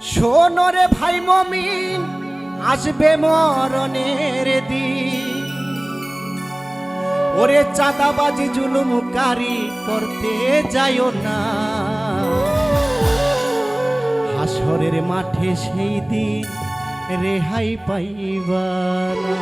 শোনরে ভাই মমিন, আসবে মরণের দিন। ওরে চাঁদাবাজি জুলুমকারী করতে যাইও না। হাসরের মাঠে সেই দিন রেহাই পাইবা না।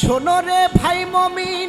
শোনো রে ভাই মমিন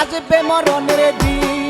আজ বেমরণের দিন।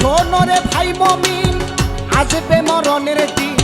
শোনো রে ভাই মমিন আসবে মরণের দিন।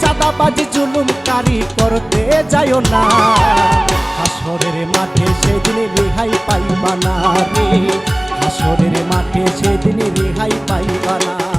চাঁদাবাজি জুলুমকারি করতে যাইও না। হাসরের মাঠে সেদিন রেহাই পাইবা না রে। হাসরের মাঠে সেদিন রেহাই পাইবা না।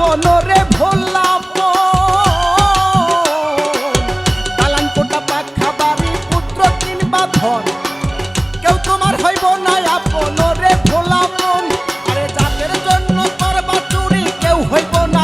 না আপন রে ভোলাম দালান কোটা পাকা বাড়ি, পুত্র কিনবা ধন। কেউ তোমার না চুরি, কেউ না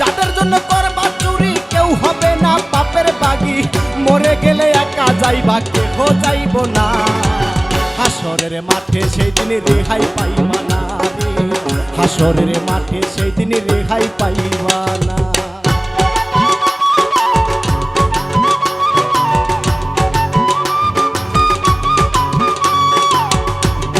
বাপের জন্য কেউ হবে না বাগি। মরে গেলে একা যাইবা, কেহ যাইব না। হাসরের মাঠে সেই দিন রেহাই পাইবা না রে। হাসরের মাঠে সেই দিন রেহাই পাইবা না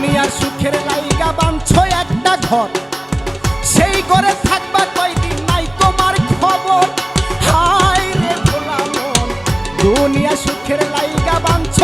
দুনিয়ার সুখের লাইগা বাঞ্ছ একটা ঘর। সেই ঘরে থাকবা কয়দিন নাই তোমার খবর। হায় রে ভোলা মন, দুনিয়া সুখের লাইগা বাঞ্ছ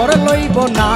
খবর লইব না।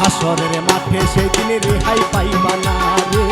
হাসরের মাঠে সেই দিনে রেহাই পাইবা না রে।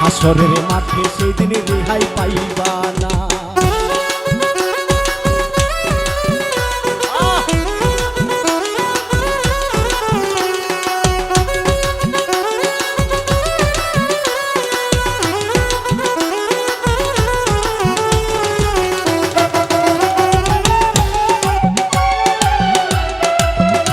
হাসরের মাঠে সেই দিনে রেহাই পাইবা না।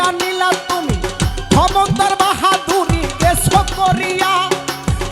কইরা তুমি, ক্ষমতার বাহাদুরি করিয়া।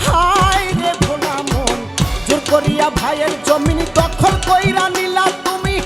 হাই রে ভোলা মন, জোর করিয়া ভাইয়ের জমিন দখল কইরা নিলা তুমি,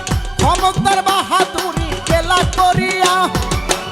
ক্ষমতার বাহাদুরি খেলা করিয়া।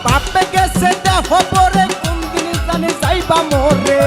বাপে গেছে দেহ পরে কোন দিন জানি যাইবা মোরে।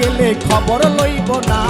গেলে খবর লইব না।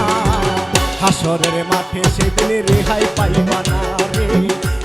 হাসরের মাঠে সেদিনে রেহাই পাইবা না রে।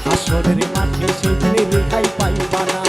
হাসরের মাঠে সেদিনে রেহাই পাইবা না।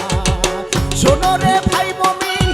শোনো রে ভাই মমিন,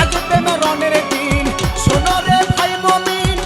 আজ বেমরণের দিন। শোনো রে ভাই মমিন,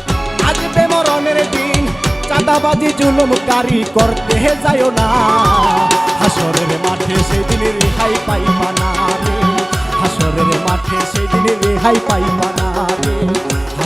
আজ বেমরণের দিন। চাঁদাবাজি, জুলুমকারী করতে যাইও না। হাসরের মাঠে সেদিন রেহাই পাইবা না রে। হাসরের মাঠে সেদিন রেহাই পাইবা না রে।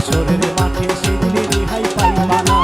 হাসরের মাঠে সেদিন রেহাই পাইবা না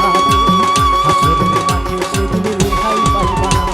হাসরের মাঠে সেদিন রেহাই পাইবা না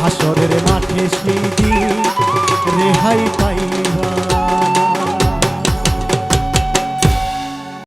হাসরের মাঠে